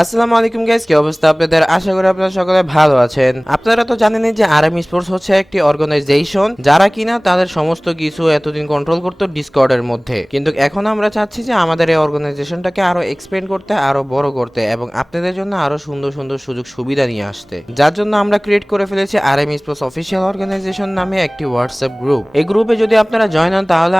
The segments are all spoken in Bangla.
আসসালামু আলাইকুম গাইস কি অবস্থা আপনাদের? আশা করি আপনারা সকলে ভালো আছেন। আপনারা তো জানেনই যে আরএম স্পোর্টস হচ্ছে একটি অর্গানাইজেশন যারা কিনা তাদের সমস্ত কিছু এতদিন কন্ট্রোল করতো ডিসকর্ডের মধ্যে। কিন্তু এখন আমরা চাচ্ছি যে আমাদের এই অর্গানাইজেশনটাকে আরও এক্সপেন্ড করতে, আরও বড় করতে এবং আপনাদের জন্য আরও সুন্দর সুন্দর সুযোগ সুবিধা নিয়ে আসতে। যার জন্য আমরা ক্রিয়েট করে ফেলেছি আরএম স্পোর্টস অফিসিয়াল অর্গানাইজেশন নামে একটি হোয়াটসঅ্যাপ গ্রুপ এই গ্রুপে যদি আপনারা জয়েন হন, তাহলে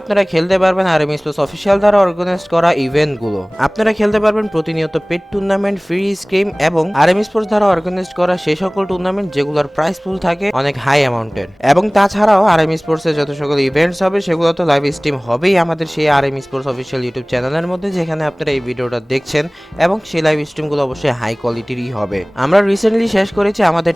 আপনারা খেলতে পারবেন আরএম স্পোর্টস অফিসিয়াল দ্বারা অর্গানাইজ করা ইভেন্টগুলো আপনারা খেলতে পারবেন প্রতিনিয়ত পেড টুর্নামেন্ট ফ্রি স্কিম এবং আরএম স্পোর্টস দ্বারা অর্গানাইজ করা সেই সকল টুর্নামেন্ট যেগুলোর প্রাইস পুল থাকে অনেক হাই অ্যামাউন্টের এবং তাছাড়াও আরএম স্পোর্টস এর যত সকল ইভেন্টস হবে, সেগুলো তো লাইভ স্ট্রিম হবেই আমাদের সেই আরএম স্পোর্টস অফিসিয়াল ইউটিউব চ্যানেলের মধ্যে, যেখানে আপনারা এই ভিডিওটা দেখছেন এবং সেই লাইভ স্ট্রিমগুলো অবশ্যই হাই কোয়ালিটিরই হবে। আমরা রিসেন্টলি শেষ করেছি আমাদের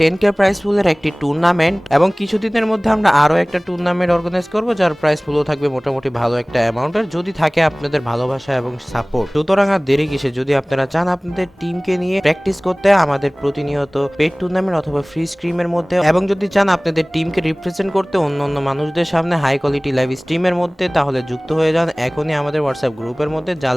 টেন কে প্রাইস পুলের একটি টুর্নামেন্ট এবং কিছুদিনের মধ্যে আমরা আরও একটা টুর্নামেন্ট অর্গানাইজ করব, যার প্রাইস পুলও থাকবে মোটামুটি ভালো একটা অ্যামাউন্টের যদি থাকে আপনাদের ভালোবাসা এবং সাপোর্ট সুতরাং আর দেরি কিসে, যদি আপনারা চান আপনাদের টিমকে নিয়ে প্র্যাকটিস করতে আমাদের প্রতিনিয়ত পেড টুর্নামেন্ট অথবা ফ্রি স্ট্রিমের মধ্যে এবং যদি চান আপনাদের টিমকে রিপ্রেজেন্ট করতে অন্য অন্য মানুষদের সামনে হাই কোয়ালিটি লাইভ স্ট্রিমের মধ্যে, তাহলে যুক্ত হয়ে যান এখনই আমাদের হোয়াটসঅ্যাপ গ্রুপের মধ্যে, যার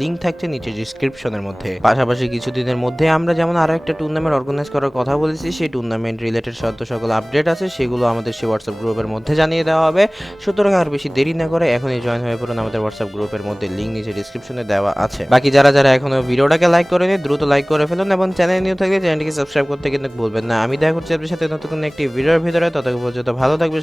লিঙ্ক থাকছে নিচে ডিসক্রিপশনের মধ্যে। পাশাপাশি কিছুদিনের মধ্যে আমরা যেমন আরও একটা টুর্নামেন্ট অর্গানাইজ করার কথা বলেছি, সেই টুর্নামেন্ট রিলেটেড সদ্য সকল আপডেট আছে, সেগুলো আমাদের সেই হোয়াটসঅ্যাপ গ্রুপের মধ্যে জানিয়ে দেওয়া হবে। সুতরাং আর বেশি দেরি না করে এখনই জয়েন হয়ে পড়ুন আমাদের হোয়াটসঅ্যাপ গ্রুপের মধ্যে লিঙ্ক নিচে ডিসক্রিপশনে দেওয়া আছে। বাকি যারা যারা এখনও ভিডিওটাকে লাইক করেনি, দ্রুত লাইক করে ফেলুন এবং চ্যানেল নিউ থাকলে চ্যানেলটিকে সাবস্ক্রাইব করতে কিন্তু ভুলবেন না। আমি দেখা করছি আপনার সাথে নতুন একটি ভিডিওর ভিতরে। ততক্ষণ পর্যন্ত ভালো থাকবেন,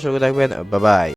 সুখে থাকবেন। বাবাই